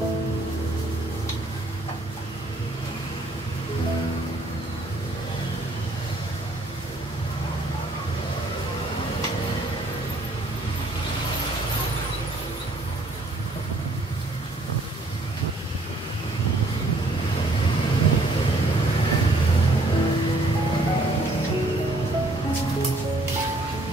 了。